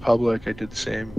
Public, I did the same.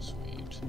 Sweet.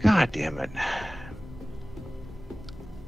God damn it.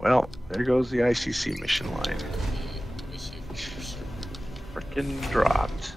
Well, there goes the ICC mission line. Let me, let me see if there's Frickin' dropped.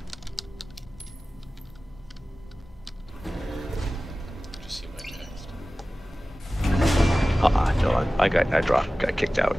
just see my text. Uh-uh, no, I, I got, I dropped, got kicked out.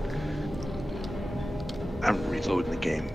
I'm reloading the game.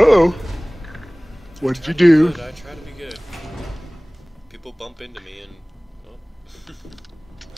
Uh-oh. What did you do? I try to be good. People bump into me and. Oh.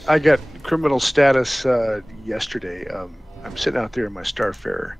I got criminal status uh, yesterday. Um, I'm sitting out there in my Starfarer,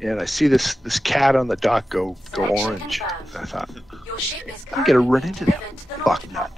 and I see this this cat on the dock go go orange. And I thought, Your ship is I'm gonna run into that delivered to the fuck launch nut.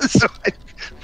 so I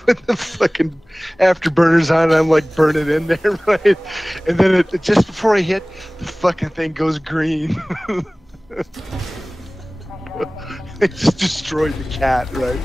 put the fucking afterburners on, and I'm like burning in there, right? And then it, just before I hit, the fucking thing goes green. it just destroyed the cat, right?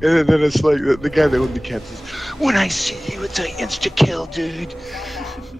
And then it's like the, the guy that owned the cat says, "When I see you, it's an insta kill, dude."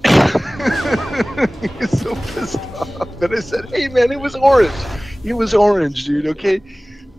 He's so pissed off. And I said, "Hey, man, it was orange. It was orange, dude. Okay."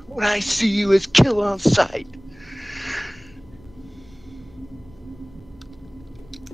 when I see you, it's kill on sight.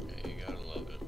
Yeah, you gotta love it.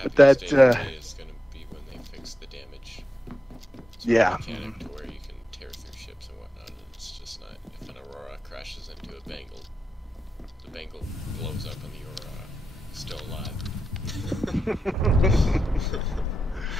Happiest that, uh, is gonna be when they fix the damage. It's Yeah. Mechanic to where you can tear through ships and whatnot, and it's just not. If an Aurora crashes into a Bengal, the Bengal blows up and the Aurora is still alive.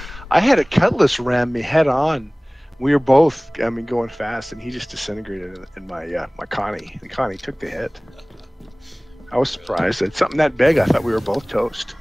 I had a Cutlass ram me head on. We were both, I mean, going fast, and he just disintegrated in, in my uh, my Connie. And Connie took the hit. I was surprised. It's something that big. I thought we were both toast.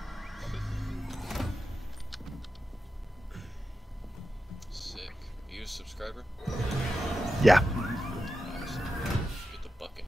Welcome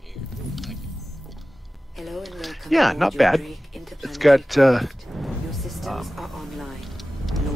Yeah, not bad. It's got, uh, craft. Your systems are online.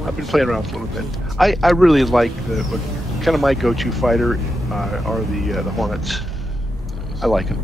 I've been playing around with a little bit. I, I really like the what, kind of my go-to fighter uh, are the uh, the Hornets. I like them,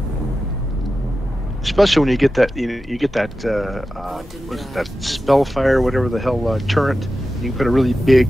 especially when you get that you know, you get that uh, uh, what is it, that Spellfire whatever the hell uh, turret. You can put a really big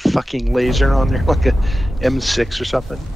fucking laser on there like a M6 or something.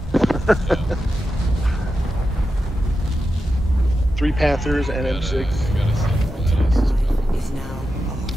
Three Panthers and Gotta- M6. I gotta see what that is. It's drive is now off.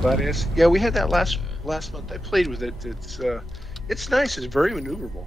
Gladius. Yeah, we had that last last month. I played with it. It's uh, it's nice. It's very maneuverable.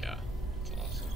Yeah, it's awesome.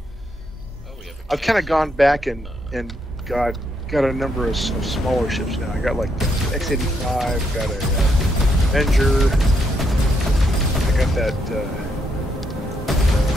Oh, we have a I've kind of gone back and and got got a number of, of smaller ships now. I got like X85, got a uh, Avenger. I got that uh,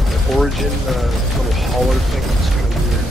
the Origin uh, little holler thing. That's kind of weird.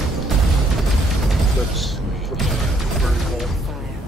Flips, flips vertical. Fire.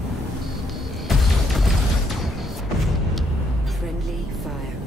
Friendly fire.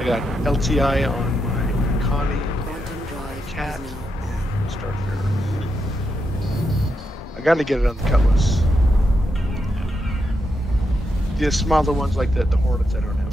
I got LTI on my Connie drive Cat. is Starfarer. I got to get it on the Cutlass. The smaller ones like the, the Hornets, I don't have.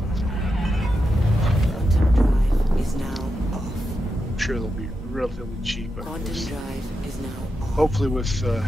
Is now off. I'm sure they'll be relatively cheap, Quantum drive is now off. hopefully with uh,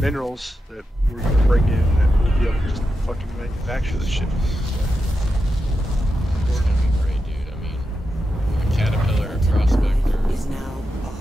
minerals that we're going to bring in, that we'll be able to just fucking manufacture this shit. It's gonna be great, dude. I mean, a Caterpillar, a Prospector, is now off.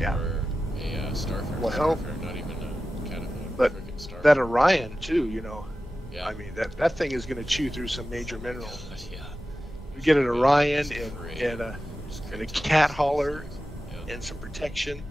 Yeah. or a uh, Starfarer. Well, hell- not even a Caterpillar, But freaking That Orion too, you know. yeah. I mean, that that thing is going to chew through some major minerals. yeah. We get an Orion and, and a and a cat hauler and some protection,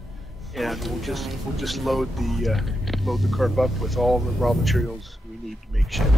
and we'll just we'll just load the uh, load the carp up with all the raw materials we need to make shit. For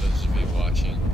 those of you watching,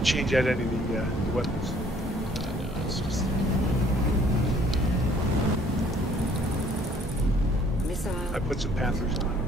you change out any of the, uh, the weapons? I know just I put some Panthers on.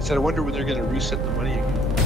Said, I wonder when they're going to reset the money again.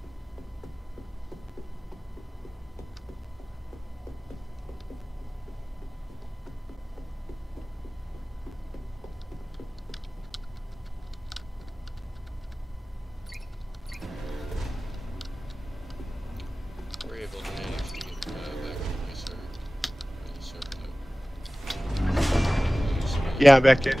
Yeah, I'm back in. Okay.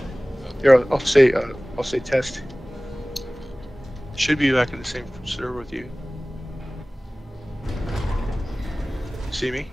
Here, I'll, I'll say, uh, I'll say test. Should be back in the same server with you. See me?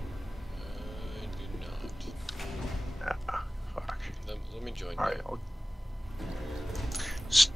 I do not. Ah, fuck. Let, let me join All right. you. I'll...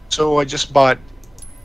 So I just bought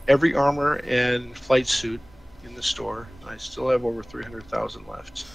every armor and flight suit in the store. I still have over three hundred thousand left.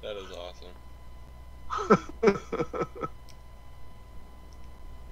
That is awesome. You're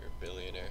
a billionaire.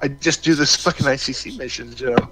I just do this fucking ICC missions, you know.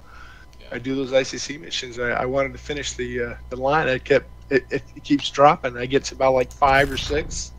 Yeah. I do those ICC missions. I, I wanted to finish the uh, the line. I kept it, it, it keeps dropping. I get to about like five or six,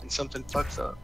and something fucks up.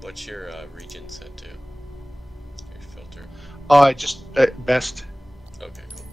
What's your uh, region set to? Your filter. Oh, I just uh, best. Okay, cool.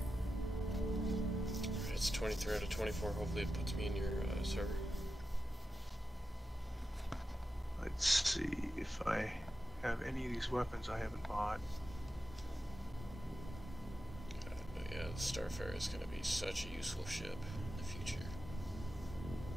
It's 23 out of 24. Hopefully, it puts me in your uh, server. Let's see if I have any of these weapons I haven't bought. Uh, yeah, the Starfarer is going to be such a useful ship in the future.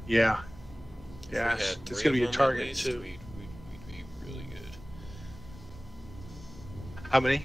Yeah, If yeah, it's, it's gonna be a target least, too. We'd, we'd, we'd be really good. How many?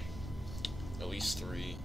At least three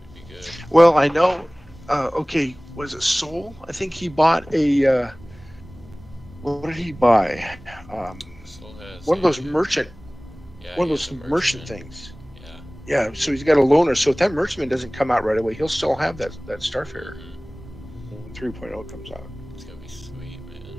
would be good. Well, I know. Uh, okay, was it Soul? I think he bought a. Uh, what did he buy? Um, one of those merchant, yeah, one of those a merchant things. Yeah. Yeah, so he's got a loaner. So if that merchantman doesn't come out right away, he'll still have that that Starfarer Mhm. 3.0 comes out. It's gonna be sweet, man.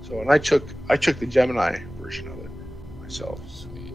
So and I took I took the Gemini version of it myself, Sweet.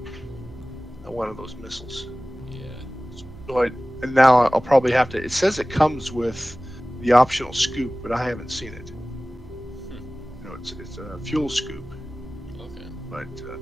one of those missiles. Yeah. So I, and now I'll probably have to. It says it comes with the optional scoop, but I haven't seen it. Hmm. You know, it's it's a fuel scoop, Okay. but uh,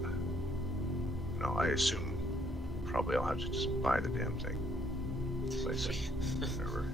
no, I assume probably I'll have to just buy the damn thing. Place it, whatever.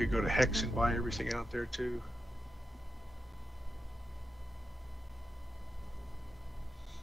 Could go to Hex and buy everything out there too.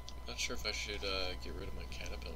I'm not sure if I should uh, get rid of my caterpillar.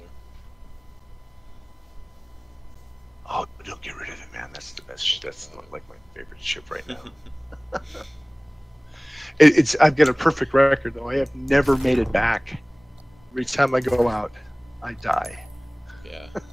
Oh, don't get rid of it, man. That's the best. That's not like my favorite ship right now. it, it's. I've got a perfect record though. I have never made it back. Every time I go out, I die. Yeah.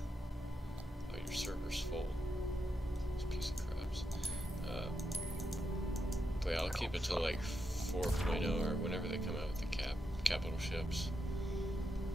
keep it to like 4.0 or whenever they come out with the cap capital ships.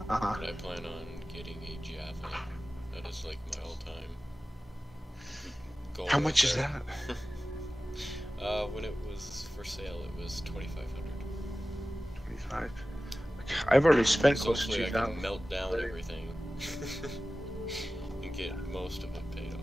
Uh huh. But I plan on getting a Javelin. That is like my all-time goal. How much is that? Uh, when it was for sale, it was 2,500. Twenty-five. I've already spent So close to hopefully I can melt down Right. everything and get most of it paid off.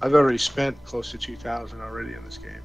I've already spent close to two thousand already in this game.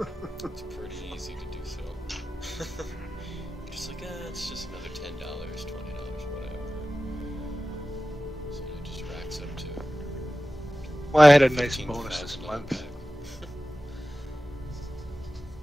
Yeah, it's pretty easy to do so. just like, ah, it's just another ten dollars, twenty dollars, whatever. So it just racks up to. Well, I had a nice bonus this month.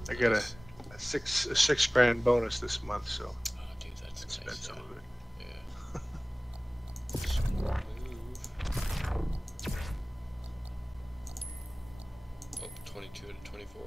I got a, a six a six grand bonus this month, so Oh, dude, that's I spent some of it. yeah. Smooth. Oh, 22 to 24.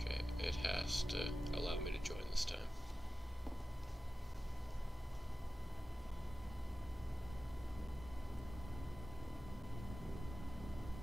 Okay, it has to allow me to join this time.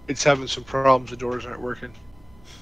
It's having some problems. The doors aren't working.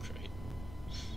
Great.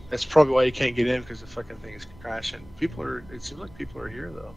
That's probably why you can't get in because the fucking thing is crashing. People are. It seems like people are here though.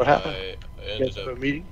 What happened? I, I ended up a meeting?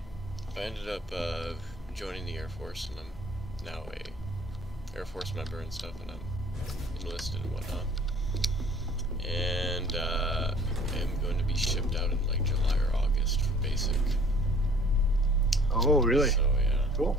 I ended up uh, joining the Air Force, and I'm now a Air Force member and stuff, and I'm enlisted and whatnot. And uh, I'm going to be shipped out in like July or August for basic. Oh, really? So yeah, Cool.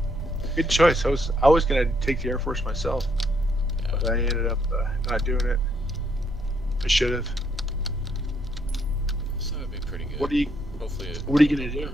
Good choice. I was I was gonna take the Air Force myself, yeah. but I ended up uh, not doing it. I should have. So it'd be pretty good. What are you Hopefully. It, What are you gonna do?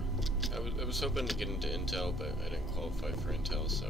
I was, I was hoping to get into Intel, but I didn't qualify for Intel, so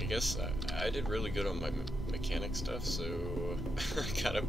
I guess I, I did really good on my me- mechanic stuff, so I kind of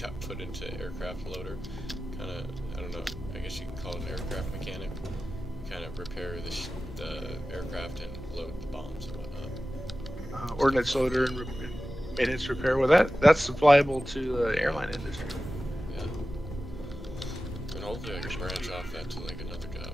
got put into aircraft loader. Kind of, I don't know, I guess you can call it an aircraft mechanic. Kind of repair the, sh- the aircraft and load the bombs and whatnot. uh, ordnance loader and, re- and maintenance repair? Well, that that's applicable to the airline industry. Yeah. And I can branch off that to like another job.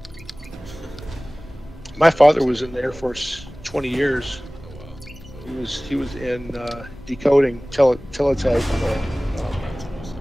My father was in the Air Force 20 years. Oh wow. He was he was in uh, decoding tele, teletype. Uh, um,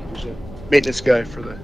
he was a maintenance guy for the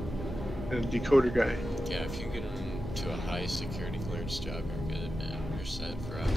and decoder guy. Yeah, if you get into a high security clearance job, you're good, man. You're set forever.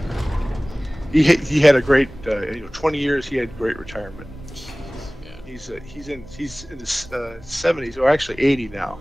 He he had a great uh, you know 20 years. He had great retirement. Jeez, yeah. He's uh, he's in he's in his uh, 70s or actually 80 now,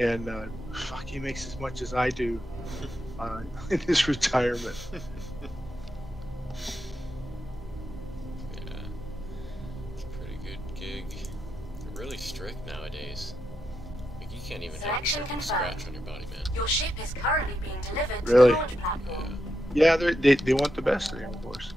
and uh, fuck, he makes as much as I do uh, in his retirement. yeah, it's a pretty good gig. They're really strict nowadays. Like you can't even Selection have a scratch on your body, man. Your ship is currently being delivered really? to the platform. Yeah, yeah they they want the best of you, of course.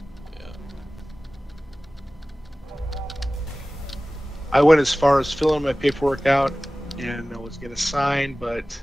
I went as far as filling my paperwork out, and I was gonna sign, but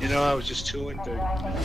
you know, I was just too into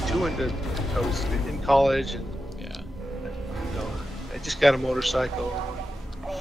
too into. I was in college, and Yeah. you know, I just got a motorcycle,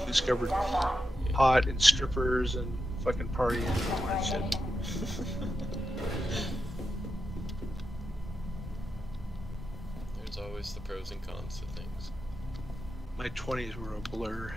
discovered pot and strippers and fucking partying and all that shit. There's always the pros and cons to things. My twenties were a blur,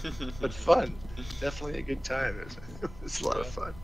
but fun. Definitely a good time. It's, it's a lot of fun.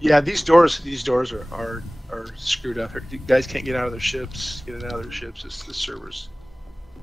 Yeah, these doors, these doors are are, are screwed up. You guys can't get out of their ships. Getting out of their ships. It's the servers.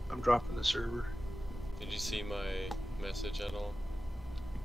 I'm dropping the server. Did you see my message at all?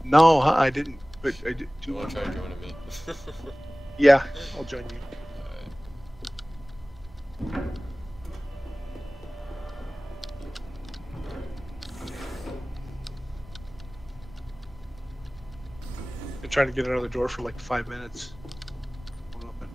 No, I didn't. But I did. Do Do you want to try joining me? Yeah, I'll join you. Been trying to get another door for like five minutes. Won't open.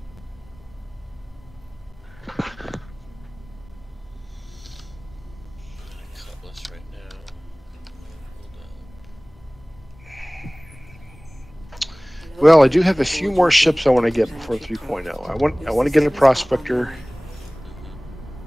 Well, I do have a few more ships I want to get before 3.0. I want I want to get a prospector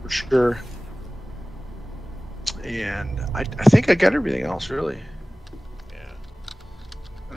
for sure, and I, I think I got everything else really.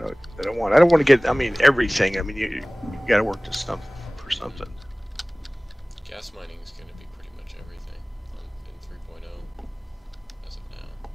Yeah. I want I don't want to get I mean everything. I mean you, you got to work to some for something. Gas mining is going to be pretty much everything in 3.0 as of now.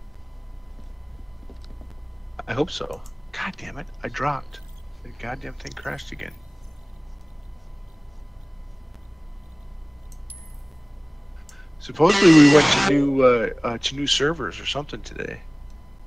I hope so. God damn it! I dropped. The goddamn thing crashed again. Supposedly we went to new uh, uh, to new servers or something today.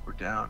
We're down.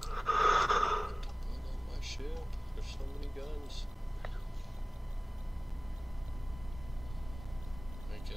Gun on my ship. There's so many guns.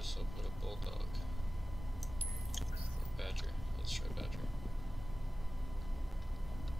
Guess I'll put a bulldog. Or badger. Let's try badger.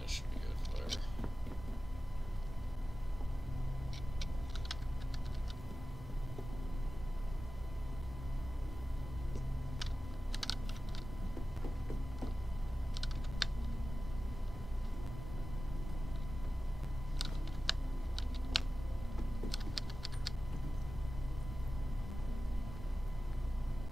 That should be good. Whatever.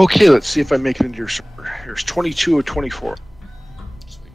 Okay, let's see if I make it into your server. Here's 22 or 24. Sweet.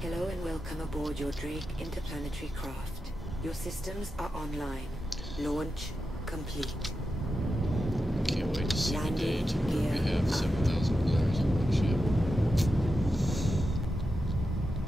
Hello and welcome aboard your Drake interplanetary craft. Your systems are online. Launch complete. Can't wait to see the day to where we have 7,000 players on one ship.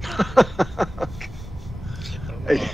I don't know. Hey.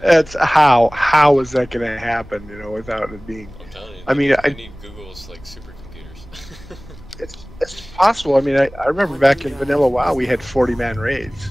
That's how how is that going to happen? You know, without it being. I'm telling you. I mean, I- they need Google's like supercomputers. It's, it's possible. I mean, I, I remember back in Vanilla WoW we had 40 man raids.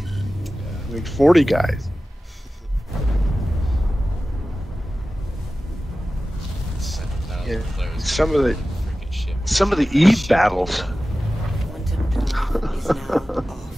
I mean, 40 guys. Yeah, some of the- on one freaking ship. Some of the Eve battles. Quantum drive is now off.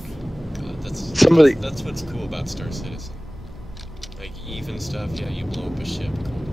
God, that's Some of the- that's what's cool about Star Citizen. Like even stuff, yeah, you blow up a ship, cool.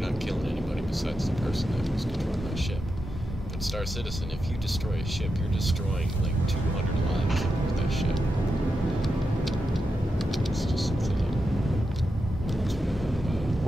Not killing anybody besides the person that was controlling that ship. But Star Citizen, if you destroy a ship, you're destroying like 200 lives with that ship.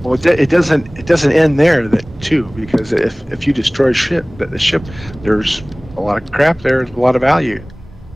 Well, it, doesn't it doesn't end there that too because if if you destroy ship the the ship there's a lot of crap there, a lot of value.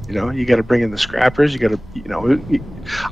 You know, you got to bring in the scrappers. You got to, you know,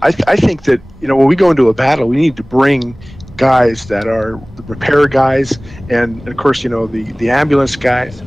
I, I think that you know when we go into a battle, we need to bring guys that are the repair guys, and of course, you know, the the ambulance guys,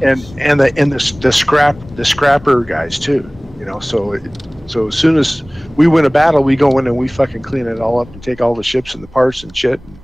and and the and the, the scrap the scrapper guys too. You know, so it, so as soon as we win a battle, we go in and we fucking clean it all up and take all the ships and the parts and shit. And,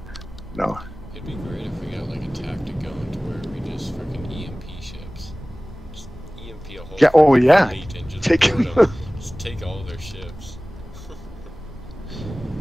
you know, It'd be great if we got like a tactic going to where we just freaking EMP ships. EMP a whole Yeah, oh, yeah. just Take- just take all their ships.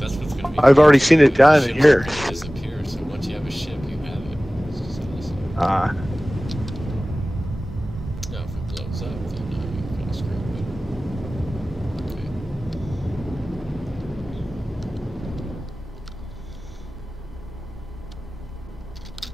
That's what's gonna be. I've already seen it done Ships here. Disappear. So once you have a ship, you have it. Awesome. Uh, Now, if it blows up, then uh, you're kind of screwed. But okay.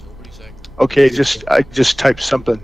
Nobody's act. okay, just I just type something.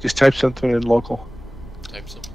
Just type something in local. Type something.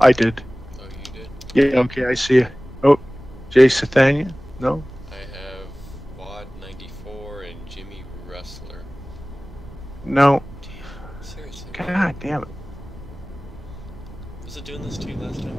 I did. Oh, you did. Yeah, okay, I see it. Oh, Jay Sathania? No? I have Wad 94 and Jimmy Rustler. No. Damn. Seriously. God damn it. Was it doing this to you last time?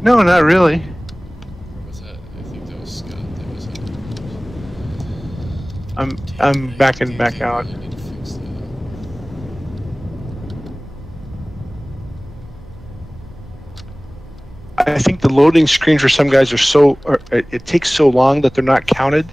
No, not really. Or was that? I think that was Scott. That was. I'm I'm backing back out. really need to fix that. I think the loading screens for some guys are so, it, uh, it takes so long that they're not counted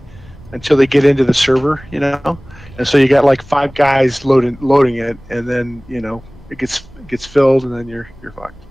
until they get into the server, you know. And so you got like five guys loading loading it, and then you know it gets it gets filled, and then you're you're fucked.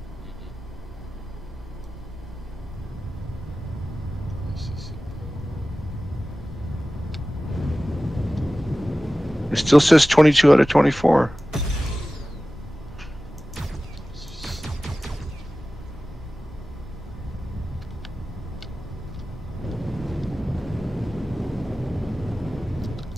It still says 22 out of 24.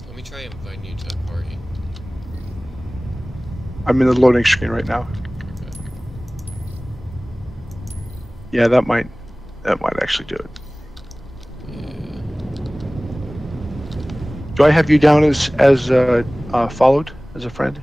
Let me try inviting you to a party. I'm in the loading screen right now. Yeah, that might that might actually do it. Yeah. Do I have you down as as uh, uh, followed as a friend?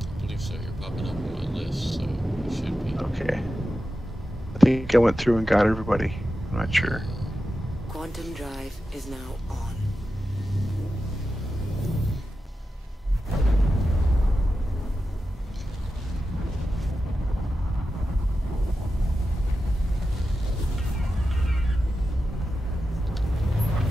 I believe so. You're popping up on my list, so you should be. Okay. I think I went through and got everybody. I'm not sure. Quantum drive is now on.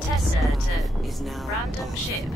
Tessa to Is now random on. ship.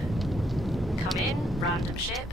Come in, random ship.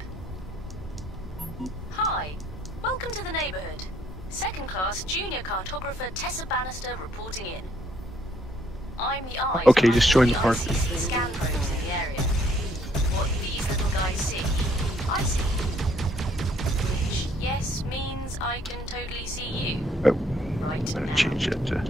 Hi, welcome to the neighborhood. Second class junior cartographer Tessa Bannister reporting in. I'm the eyes. Okay, just join the the party. ICC scan probes in the area. What these little guys see, I see. Which, yes, means I can totally see you. Oh, Right I'm gonna change it to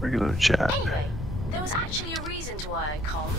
regular chat. Anyway, there was actually a reason to why I conned.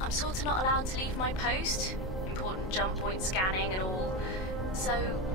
I'm sort of not allowed to leave my post. Important jump point scanning and all. So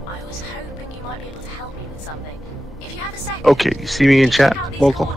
I was hoping you might be able to help me with something. If you have a second. Okay, you see me in chat, check out these local?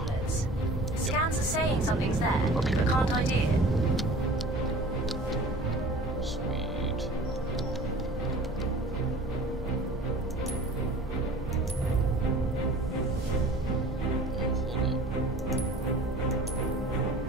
Scans are saying something's there, Okay. but can't ID it. Sweet. Hold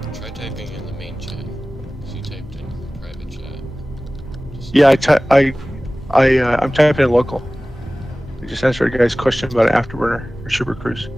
up. Try typing in the main chat. 'cause you typed in the private chat. Just Yeah, I I I uh, I'm typing in local. Just answer a guy's question about afterburner or super cruise.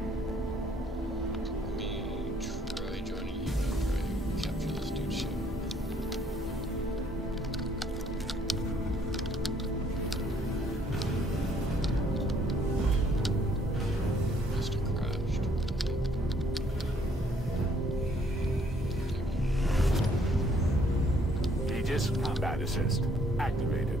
Assist activated.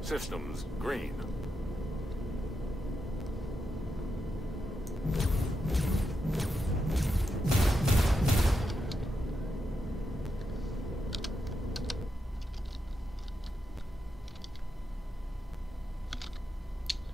Systems green.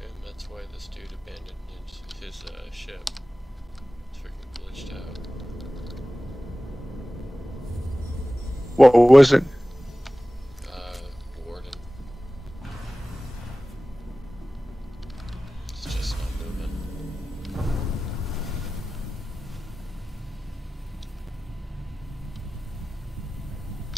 And that's why this dude abandoned his, his uh, ship. It's freaking glitched out. What was it? Uh, Warden. It's just not moving.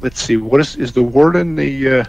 Let's see. What is is the warden the uh,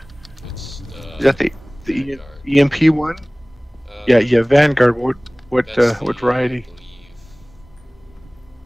It's, uh, is that the the Vanguard. EMP one? Uh, Yeah, yeah. Vanguard. What what uh, what variety? I believe,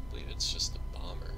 I believe it's just the bomber.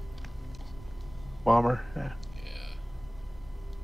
Bomber. Yeah. Yeah.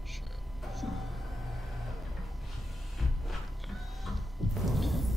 Sure.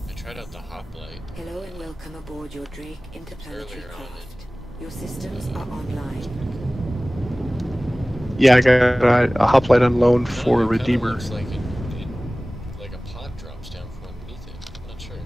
I tried out the hoplite. Hello and welcome aboard your Drake interplanetary craft. Your systems are online. Yeah, I got a, a hoplite on loan for it kinda Redeemer. Looks like it, it, like a pod drops down from underneath it. I'm not sure.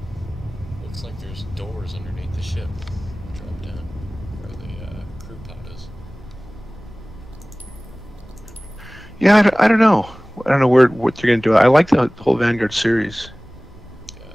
Looks like there's doors underneath the ship. Drop down where the uh, crew pod is. Yeah, I don't, I don't know. I don't know where what they're gonna do. I like the whole Vanguard series. Yeah.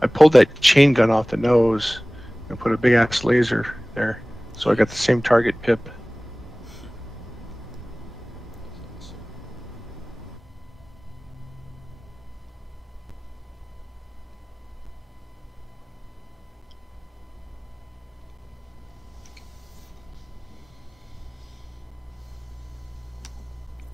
I pulled that chain gun off the nose and put a big ass laser there, so I got the same target pip.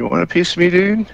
You want a piece of me, dude?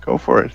Go for it.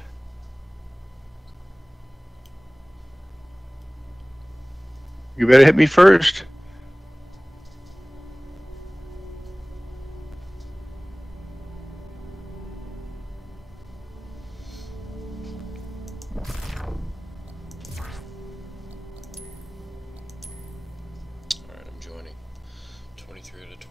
You better hit me first.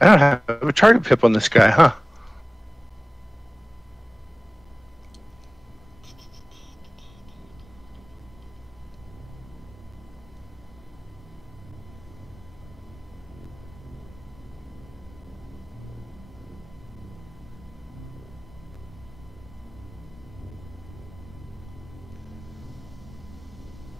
I don't have a target pip on this guy, huh?